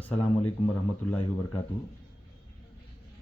అస్సలం అయికం వరహమతుల్లాహి వబర్కాతు.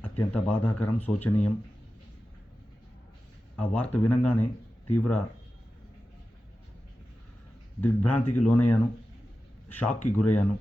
అత్యంత బాధాకరం శోచనీయం. ఆ వార్త వినంగానే తీవ్ర దిగ్భ్రాంతికి లోనయ్యాను షాక్కి గురయ్యాను.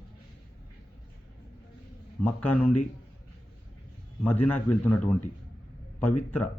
మక్కా నుండి మదీనాకు వెళ్తున్నటువంటి పవిత్ర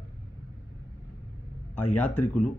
ఆ యాత్రికులు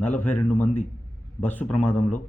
నలభై రెండు మంది బస్సు ప్రమాదంలో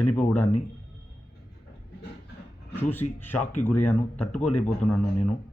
చనిపోవడాన్ని చూసి షాక్కి గురయ్యాను తట్టుకోలేకపోతున్నాను నేను.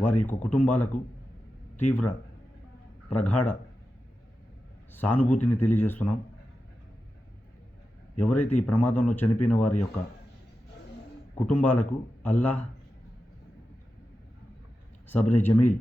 వారి యొక్క కుటుంబాలకు తీవ్ర ప్రగాఢ సానుభూతిని తెలియజేస్తున్నాం. ఎవరైతే ఈ ప్రమాదంలో చనిపోయిన వారి యొక్క కుటుంబాలకు అల్లాహ్ సబ్రే జమీల్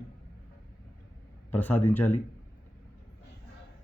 ప్రసాదించాలి.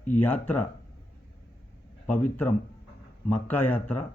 ఈ యాత్ర పవిత్రం మక్కా యాత్ర.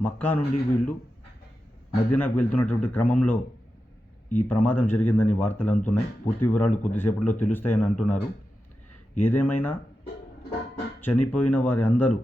మక్కా నుండి వీళ్ళు మదీనాకు వెళ్తున్నటువంటి క్రమంలో ఈ ప్రమాదం జరిగిందని వార్తలు అందుతున్నాయి. పూర్తి వివరాలు కొద్దిసేపట్లో తెలుస్తాయని అంటున్నారు. ఏదేమైనా చనిపోయిన వారి అందరూ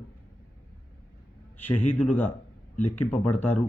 షహీదులుగా లెక్కింపబడతారు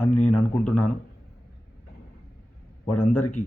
అని నేను అనుకుంటున్నాను. వారందరికీ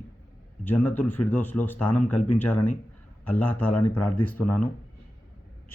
జన్నతుల్ ఫిర్దోస్లో స్థానం కల్పించాలని అల్లాహ్ తాలాని ప్రార్థిస్తున్నాను.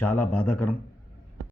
చాలా బాధాకరం.